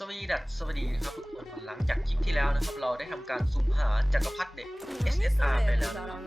สวีดัตสวัสดีครับทุกคนหลังจากคลิปที่แล้วนะครับ เราได้ทำการซุ่มหาจักรพรรดิเด็ก SSR ไปแล้วนะครับ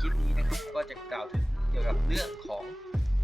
คลิปนี้นะครับก็จะกล่าวถึงเกี่ยวกับเรื่องของ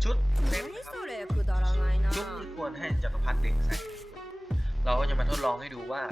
ชุดเซ็ตชุดที่ควรให้จักรพรรดิเด็กใส่ เราก็จะมาทดลองให้ดูว่า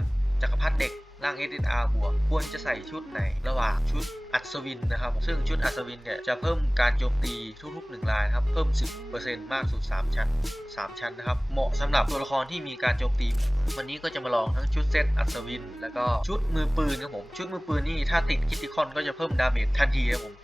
จักรพรรดิเด็ก ร่าง SSR บวก ควรจะใส่ชุดไหนระหว่างชุดอัศวินนะครับ ซึ่งชุดอัศวินเนี่ยจะเพิ่มการโจมตีทุกๆหนึ่งลายครับ เพิ่ม 10%มากสุด 3 ชั้น 3 ชั้นนะครับ เหมาะสำหรับตัวละครที่มีการโจมตี วันนี้ก็จะมาลองทั้งชุดเซตอัศวิน แล้วก็ชุดมือปืนครับผม ชุดมือปืนนี่ถ้าติดคิติคอนก็จะเพิ่มดาเมจทันทีครับผม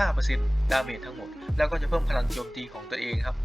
15%ดาเมจทั้งหมด แล้วก็จะเพิ่มพลังโจมตีของตัวเองครับ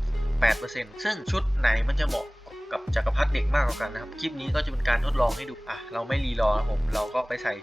8%ซึ่งชุดไหนมันจะเหมาะ กับจักรพรรดิเด็กมากกว่ากันนะครับ คลิปนี้ก็จะเป็นการทดลองให้ดู อะ เราไม่รีรอครับผม เราก็ไปใส่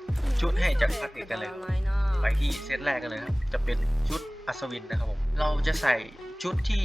ชุดให้จักรพรรดิเด็กกันเลย ไปที่เซตแรกกันเลยครับ จะเป็นชุดอัศวินนะครับผม เราจะใส่ชุดที่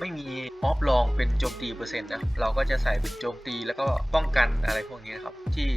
ไม่มีออฟลองเป็นโจมตีเปอร์เซ็นต์นะ เราก็จะใส่เป็นโจมตีแล้วก็ป้องกันอะไรพวกนี้นะครับ ที่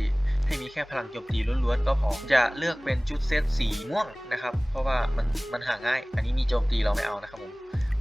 ให้มีแค่พลังโจมตีล้วนๆก็พอ จะเลือกเป็นชุดเซตสีม่วงนะครับ เพราะว่ามันมันหาง่าย อันนี้มีโจมตีเราไม่เอานะครับผม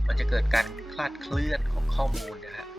มันจะเกิดการคลาดเคลื่อนของข้อมูลนะครับ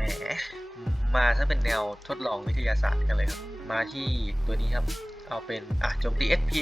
มมาซะเป็นแนวทดลองวิทยาศาสตร์กันเลยครับ มาที่ตัวนี้ครับ เอาเป็นอะโจมตี SP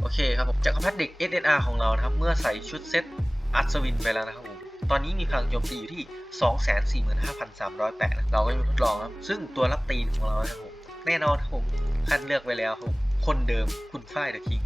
โอเคครับผมจักรพรรดิเด็ก SNR ของเรานะครับ เมื่อใส่ชุดเซตอัศวินไปแล้วนะครับผม ตอนนี้มีพลังโจมตีอยู่ที่ 245,308นะเราก็จะมาทดลองครับ ซึ่งตัวรับตีนของเรานะครับผมแน่นอนครับผมคัดเลือกไว้แล้วครับคนเดิมคุณฝ้ายเดอะคิง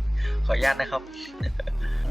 ขออนุญาตนะครับ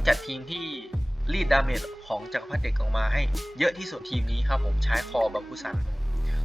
จัดทีมที่ รีดดาเมจของจักรพรรดิเด็กออกมาให้เยอะที่สุดทีมนี้ครับผมใช้คอบาคุสันรับผม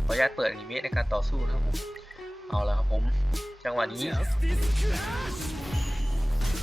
ขออนุญาตเปิดอนิเมะในการต่อสู้นะครับผมเอาละครับผม จังหวะนี้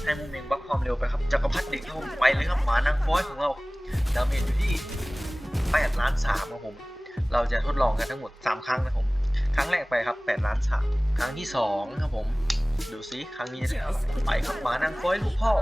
ให้มุมเมงบักความเร็วไปครับจักรพรรดิเด็กครับผมไปเลยครับหมานั่งฟอยของเราดาเมจอยู่ที่8ล้าน3ครับผม เราจะทดลองกันทั้งหมด 3 ครั้งนะครับผม ครั้งแรกไปครับ8ล้าน3ครั้งที่ 2 ครับผม ดูซิครั้งนี้จะไปครับหมานั่งฟอยลูกพ่อ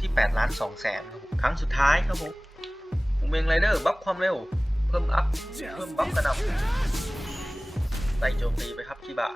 ที่8ล้าน2แสนครับผมครั้งสุดท้ายครับผมมุมเมงไรเดอร์บัฟความเร็ว เพิ่มอัพ เพิ่มบัฟกระดับไล่โจมตีไปครับชิบะ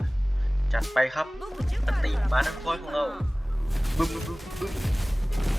จัดไปครับอันติมาทั้งคอยของเราบึ้มบึ้มบึ้มบึ้ม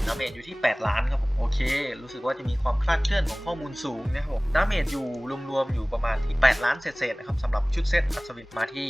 ดาเมจอยู่ที่ 8 ล้านครับผมโอเค รู้สึกว่าจะมีความคลาดเคลื่อนของข้อมูลสูงนะครับผมดาเมจอยู่รวมๆอยู่ประมาณที่ 8 ล้านเศษๆนะครับสำหรับชุดเซตอัศวินมาที่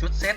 ชุดเซต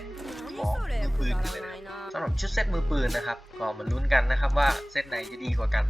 ของมือปืนกันเลยนะสำหรับชุดเซตมือปืนนะครับก็มาลุ้นกันนะครับว่าเซตไหนจะดีกว่ากัน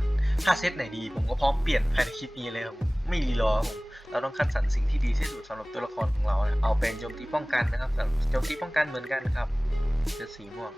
ถ้าเซตไหนดีผมก็พร้อมเปลี่ยนภายในคลิปนี้เลยครับไม่รีรอผมเราต้องคัดสรรสิ่งที่ดีที่สุดสำหรับตัวละครของเราเอาเป็นโจมตีป้องกันนะครับโจมตีป้องกันเหมือนกันครับเซตสีม่วง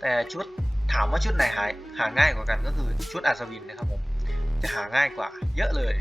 แต่ชุดถามว่าชุดไหนหาหาง่ายกว่ากันก็คือชุดอัศวินนะครับผมจะหาง่ายกว่า เยอะเลย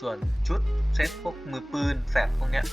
ส่วนชุดเซตพวกมือปืนแฟดพวกเนี้ย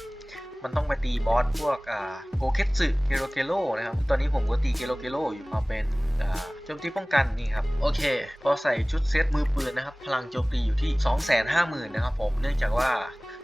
มันต้องไปตีบอสพวกอ่าโกเคสึเกโรเกโรนะครับ ตอนนี้ผมก็ตีเกโรเกโรอยู่เอาเป็นอ่าโจมตีป้องกันนี่ครับ โอเค พอใส่ชุดเซตมือปืนนะครับ พลังโจมตีอยู่ที่ 250,000 นะครับผม เนื่องจากว่า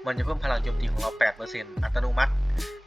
มันจะเพิ่มพลังโจมตีของเรา 8%อัตโนมัติ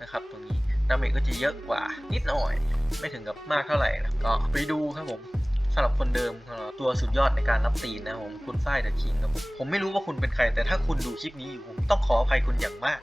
นะครับตรงนี้ ดาเมจก็จะเยอะกว่า นิดหน่อย ไม่ถึงกับมากเท่าไหร่นะก็ไปดูครับผมสำหรับคนเดิมตัวสุดยอดในการรับตีนนะผมคุณฝ้ายเดอะคิงครับผมผมไม่รู้ว่าคุณเป็นใคร แต่ถ้าคุณดูคลิปนี้อยู่ผมต้องขออภัยคุณอย่างมาก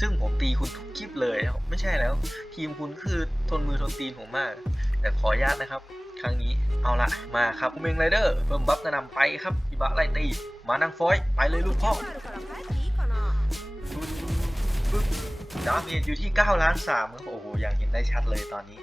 ซึ่งผมตีคุณทุกคลิปเลยครับไม่ใช่แล้ว ทีมคุณคือทนมือทนตีนผมมาก แต่ขออนุญาตนะครับ ครั้งนี้เอาละมาครับเมงไรเดอร์เพิ่มบัฟกระนำไปครับอิบะไล่ตี มานังฟอย ไปเลยลูกพ่อ ดาเมจอยู่ที่9ล้าน3ครับโอ้โหอย่างเห็นได้ชัดเลยตอนนี้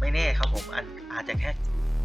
ไม่แน่ครับผมอันอาจจะแค่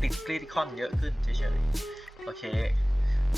ติดคริติคอนเยอะขึ้นเฉยๆ โอเค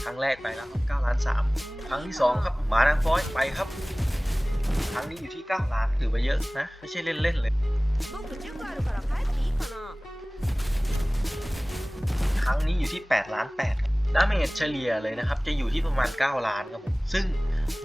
ครั้งแรกไปแล้ว9ล้าน3ครั้งที่ 2 ครับหมาดังฟอยไปครับ ครั้งนี้อยู่ที่ 9 ล้านถือว่าเยอะนะ ไม่ใช่เล่นๆเลย ครั้งนี้อยู่ที่ 8 ล้าน8ดาเมจเฉลี่ยเลยนะครับ จะอยู่ที่ประมาณ 9 ล้านครับผม ซึ่ง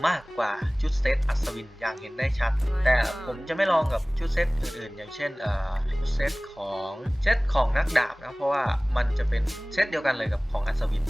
มากกว่าชุดเซตอัศวินอย่างเห็นได้ชัด แต่ผมจะไม่ลองกับชุดเซตอื่นๆ อย่างเช่นเอ่อชุดเซตของเซตของนักดาบนะเพราะว่ามันจะเป็นเซตเดียวกันเลยกับของอัศวิน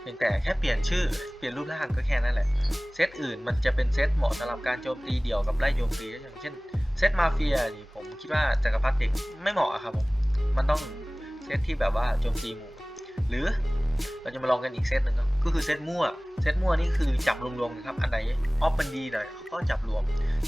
เพียงแต่แค่เปลี่ยนชื่อเปลี่ยนรูปร่างก็แค่นั้นแหละ เซตอื่นมันจะเป็นเซตเหมาะสำหรับการโจมตีเดี่ยวกับไล่โจมตีอย่างเช่นเซตมาเฟียนี่ผมคิดว่าจักรพรรดิเด็กไม่เหมาะอะครับผมมันต้องเซตที่แบบว่าโจมตีหมู่หรือ เราจะมาลองกันอีกเซตหนึ่งครับก็คือเซตมั่ว เซตมั่วนี่คือจับรวมๆนะครับ อันไหนออฟมันดีหน่อยเขาก็จับรวม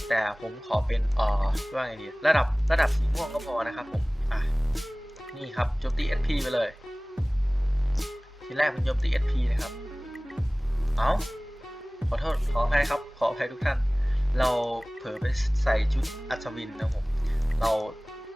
แต่ผมขอเป็นเอ่อว่าไงดีระดับระดับสีม่วงก็พอนะครับผมอะนี่ครับโจมตี SP ไปเลย ทีแรกเป็นโจมตี SP นะครับ เอาขอโทษขออภัยครับ ขออภัยทุกท่าน เราเผลอไปใส่ชุดอัศวินนะผม เรา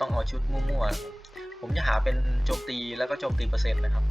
ต้องเอาชุดมั่วๆผมจะหาเป็นโจมตีแล้วก็โจมตีเปอร์เซ็นต์นะครับ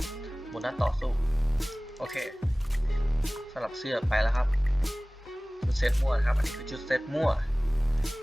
บนน้าต่อสู้ โอเคสลับเสื้อไปแล้วครับ ชุดเซตมั่วครับ อันนี้คือชุดเซตมั่ว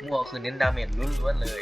มั่วคือเน้นดาเมจล้วนๆเลย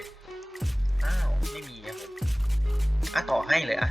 อ้าว ไม่มีครับผมอะต่อให้เลยอะ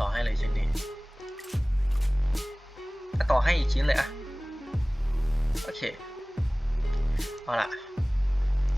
ต่อให้เลยชิ้นนี้อะต่อให้อีกชิ้นเลยอะ โอเค เอาล่ะ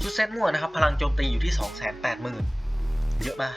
ชุดเซตมั่วนะครับ พลังโจมตีอยู่ที่ 280,000 เยอะมาก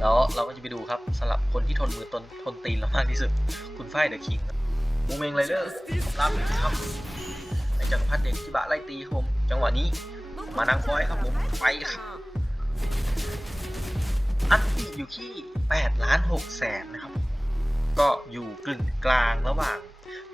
แล้วเราก็จะไปดูครับสำหรับคนที่ทนมือตนทนตีนเรามากที่สุด คุณฝ้ายเดอะคิงมูเมงไรเดอร์รับครับในจังพัดเด็กที่บะไล่ตีผมจังหวะนี้มานางฟอยครับผมไปครับอันตีอยู่ที่8ล้าน6แสนนะครับ ก็อยู่กึ่งกลางระหว่าง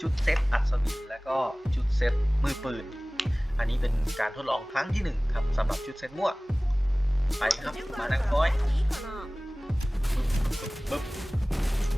ชุดเซตอัศวินและก็ชุดเซตมือปืน อันนี้เป็นการทดลองครั้งที่ 1 ครับสำหรับชุดเซตมั่ว ไปครับ มานังฟอย ปึ๊บ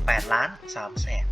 แปดล้านสามแสน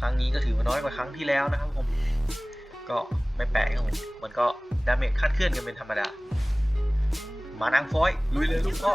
ครั้งนี้ก็ถือว่าน้อยกว่าครั้งที่แล้วนะครับผม ก็ไม่แปลกครับผมมันก็ดาเมจคาดเคลื่อนกันเป็นธรรมดา มานังฟอยลุยเลยลูกพ่อ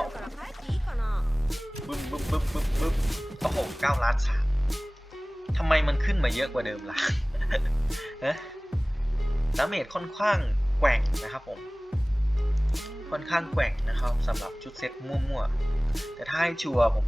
บึ้มบึ้มบึ้มบึ้มบึ้มโอ้โหเก้าล้านสามทำไมมันขึ้นมาเยอะกว่าเดิมล่ะฮะดาเมจค่อนข้างแกว่งนะครับผม ค่อนข้างแกว่งนะครับสำหรับชุดเซตมั่วๆ แต่ถ้าให้ชัวร์ผม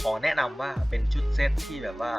ขอแนะนำว่าเป็นชุดเซตที่แบบว่า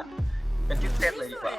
เป็นชุดเซตเลยดีกว่า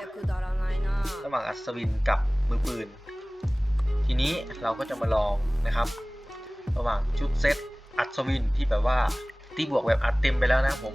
ระหว่างอัศวินกับมือปืน ทีนี้เราก็จะมาลองนะครับ ระหว่างชุดเซตอัศวินที่แบบว่าตีบวกแบบอัดเต็มไปแล้วนะผม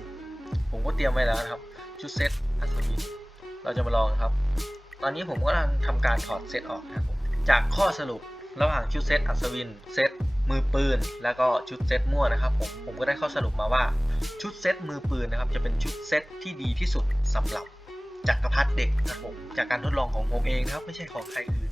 ผมก็เตรียมไว้แล้วนะครับ ชุดเซตอัศวิน เราจะมาลองครับ ตอนนี้ผมกำลังทำการถอดเซตออกนะครับจากข้อสรุป ระหว่างชุดเซตอัศวิน เซตมือปืน แล้วก็ชุดเซตมั่วนะครับผมผมก็ได้ข้อสรุปมาว่าชุดเซตมือปืนนะครับจะเป็นชุดเซตที่ดีที่สุดสำหรับจักรพรรดิเด็กนะครับผมจากการทดลองของผมเองนะครับไม่ใช่ของใครอื่น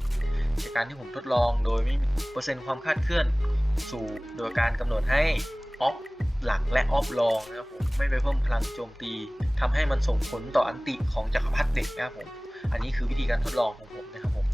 จากการที่ผมทดลองโดยไม่มีเปอร์เซ็นต์ความคาดเคลื่อนสูงโดยการกำหนดให้ออฟหลักและออฟรองนะครับผมไม่ไปเพิ่มพลังโจมตีทำให้มันส่งผลต่ออันติของจักรพรรดิเด็กนะครับผมอันนี้คือวิธีการทดลองของผมนะครับผม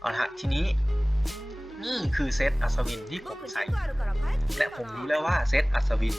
เอาละทีนี้ นี่คือเซตอัศวินที่ผมใส่และผมรู้แล้วว่าเซตอัศวิน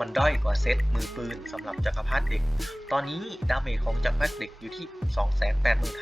มันด้อยกว่าเซตมือปืนสำหรับจักรพรรดิเด็ก ตอนนี้ดาเมจของจักรพรรดิเด็กอยู่ที่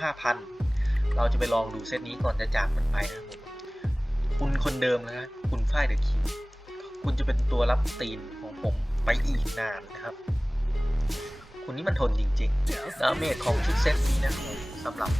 285,000 เราจะไปลองดูเซตนี้ก่อนจะจากมันไปนะครับผมคุณคนเดิมนะครับคุณฝ้ายเดอะคิงคุณจะเป็นตัวรับตีนของผมไปอีกนานนะครับ คุณนี่มันทนจริงๆดาเมจของชุดเซตนี้นะครับสำหรับ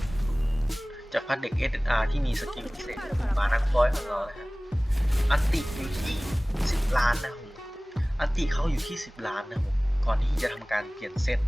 จักพรรดิเด็ก SNR ที่มีสกิลพิเศษมานักร้อยของเรานะครับอันติอยู่ที่ 10 ล้านนะผมอันติเขาอยู่ที่ 10 ล้านนะผมก่อนที่จะทำการเปลี่ยนเซต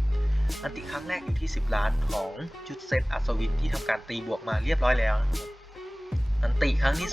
อันติครั้งแรกอยู่ที่ 10 ล้านของชุดเซตอัศวินที่ทำการตีบวกมาเรียบร้อยแล้วนะอันติครั้งที่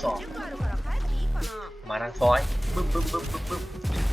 2 มาทางฟอยบึ้มบึ้มบึ้มบึ้มบึ้ม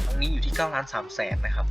ครั้งนี้อยู่ที่9ล้าน3แสนนะครับ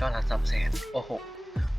9ล้าน3แสนโอ้โห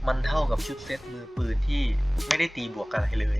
มันเท่ากับชุดเซตมือปืนที่ไม่ได้ตีบวกกันอะไรเลย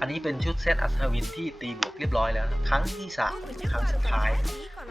อันนี้เป็นชุดเซตอัศวินที่ตีบวกเรียบร้อยแล้วครั้งที่สามครั้งสุดท้าย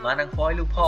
มานังฟอยลูกพ่อ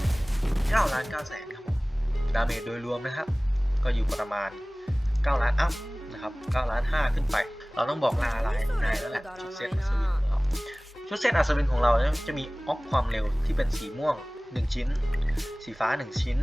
9ล้าน9แสนครับผมดาเมจโดยรวมนะครับ ก็อยู่ประมาณ 9 ล้านอัพนะครับ9ล้าน5ขึ้นไป เราต้องบอกลาลายนายแล้วแหละชุดเซตอัศวินของเราชุดเซตอัศวินของเราจะมีออฟความเร็วที่เป็นสีม่วง 1 ชิ้น สีฟ้า 1 ชิ้น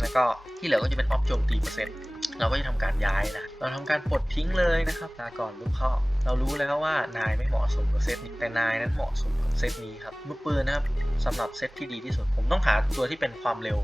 แล้วก็ที่เหลือก็จะเป็นออฟโจมตีเปอร์เซ็นต์เราก็จะทำการย้ายนะ เราทำการปลดทิ้งเลยนะครับลาก่อนลูกพ่อเรารู้แล้วว่านายไม่เหมาะสมกับเซตนี้ แต่นายนั้นเหมาะสมกับเซตนี้ครับมือปืนนะครับสำหรับเซตที่ดีที่สุด ผมต้องหาตัวที่เป็นความเร็ว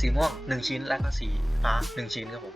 สีม่วง 1 ชิ้นแล้วก็สีฟ้า1ชิ้นครับผม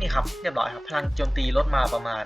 นี่ครับเรียบร้อยครับพลังโจมตีลดมาประมาณ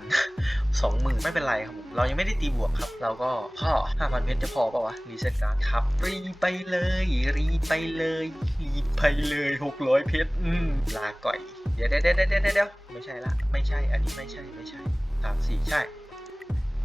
20,000 ไม่เป็นไรครับผมเรายังไม่ได้ตีบวกครับ เราก็พ่อ5,000เพชรจะพอปะวะรีเซ็ตการ์ดครับ รีไปเลย รีไปเลยรีไปเลย 600 เพชรอืมลาก่อยเดี๋ยวเดี๋ยวเดี๋ยวเดี๋ยวเดี๋ยวไม่ใช่ละไม่ใช่อันนี้ไม่ใช่ไม่ใช่สามสี่ใช่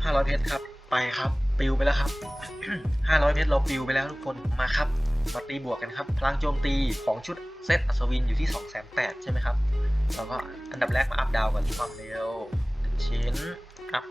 500 เพชรครับไปครับปิวไปแล้วครับ 500 เพชรเราปิวไปแล้วทุกคนมาครับ มาตีบวกกันครับพลังโจมตีของชุดเซตอัศวินอยู่ที่2,800ใช่ไหมครับเราก็อันดับแรกมาอัพดาวก่อนความเร็ว1ชิ้นอัพ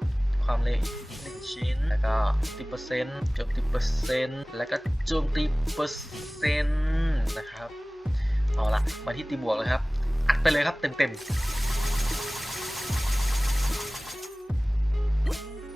ความเร็วอีกหนึ่งชิ้น แล้วก็ตีเปอร์เซ็นต์โจมตีเปอร์เซ็นต์แล้วก็โจมตีเปอร์เซ็นต์นะครับเอาละมาที่ตีบวกเลยครับ อัดไปเลยครับเต็มๆ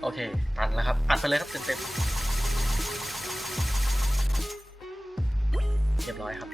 โอเค ตันแล้วครับ อัดไปเลยครับเต็มๆ เรียบร้อยครับ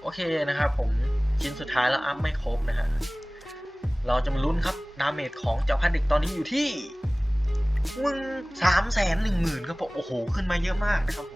โอเคนะครับผมชิ้นสุดท้ายแล้วอัพไม่ครบนะฮะ เราจะมาลุ้นครับดาเมจของเจ้าพันเด็กตอนนี้อยู่ที่มึงสามแสนหนึ่งหมื่นครับผมโอ้โห ขึ้นมาเยอะมากนะครับผ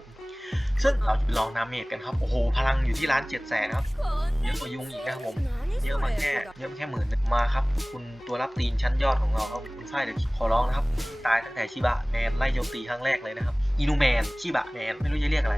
ซึ่งเราจะไปลองดาเมจกันครับ โอ้โห พลังอยู่ที่ล้านเจ็ดแสนครับ เยอะกว่ายุงอีกนะครับผม เยอะมาแค่เยอะมาแค่หมื่นมาครับ คุณตัวรับตีนชั้นยอดของเราครับ คุณฝ้ายเดี๋ยวขอร้องนะครับ ตายตั้งแต่ชิบะแมนไล่โจมตีครั้งแรกเลยนะครับ อินูแมนชิบะแมนไม่รู้จะเรียกอะไร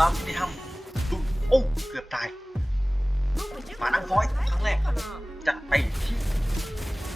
รับที่ทำปุ๊บโอ้เกือบตาย มานั่งฟอยครั้งแรกครับจัดไปที่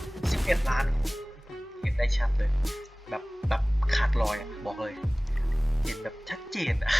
11 ล้าน เห็นได้ชัดเลย แบบแบบขาดลอยอะบอกเลย เห็นแบบชัดเจนอะ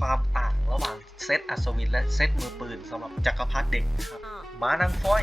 ความต่างระหว่างเซตอัศวินและเซตมือปืนสำหรับจักรพรรดิเด็กนะครับมานั่งฟอย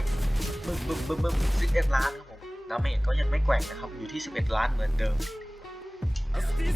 บึ้มบึ้มบึ้มบึ้ม11ล้านครับผมดาเมจก็ยังไม่แกว่งนะครับ อยู่ที่ 11 ล้านเหมือนเดิม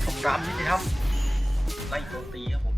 ผมรำนี่นะครับไล่โจมตีครับผม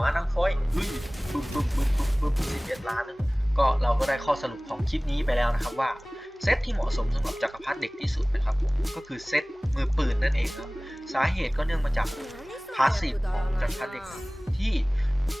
มานั่งฟอยลุยบึ้มบึ้มบึ้มบึ้มบึ้ม11ล้านนะก็เราก็ได้ข้อสรุปของคลิปนี้ไปแล้วนะครับว่า เซตที่เหมาะสมสำหรับจักรพรรดิเด็กที่สุดนะครับก็คือเซตมือปืนนั่นเองครับสาเหตุก็เนื่องมาจากพาสซีฟของจักรพรรดิเด็กที่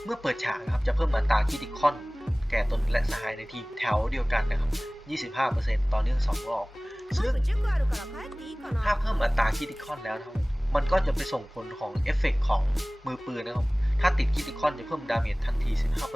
เมื่อเปิดฉากนะครับจะเพิ่มอัตราคิติคอนแก่ตนและสหายในทีมแถวเดียวกันนะครับ 25%ต่อเนื่อง2รอบซึ่งถ้าเพิ่มอัตราคิติคอนแล้วนะครับมันก็จะไปส่งผลของเอฟเฟกต์ของมือปืนนะครับ ถ้าติดคิติคอนจะเพิ่มดาเมจทันที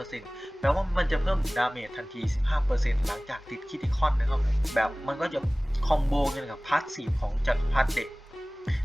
15%แปลว่ามันจะเพิ่มดาเมจทันที 15%หลังจากติดคิติคอนนะครับ แบบมันก็จะคอมโบกันกับพาสซีฟของจักรพรรดิเด็ก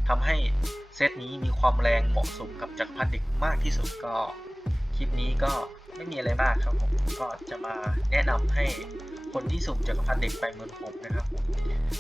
ทำให้เซตนี้มีความแรงเหมาะสมกับจักรพรรดิเด็กมากที่สุดก็ คลิปนี้ก็ไม่มีอะไรมากครับผมก็จะมาแนะนำให้คนที่สุ่มจักรพรรดิเด็กไปเหมือนผมนะครับ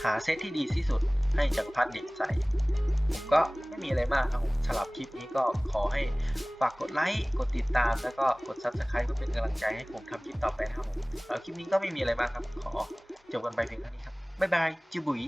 หาเซตที่ดีที่สุดให้จักรพรรดิเด็กใส่ ผมก็ไม่มีอะไรมากครับผมสำหรับคลิปนี้ก็ขอให้ฝากกดไลค์กดติดตามแล้วก็กด subscribe เพื่อเป็นกำลังใจให้ผมทำคลิปต่อไปนะครับผมแล้วคลิปนี้ก็ไม่มีอะไรมากครับ ขอจบกันไปเพียงเท่านี้ครับบ๊ายบายจิบุ๋ย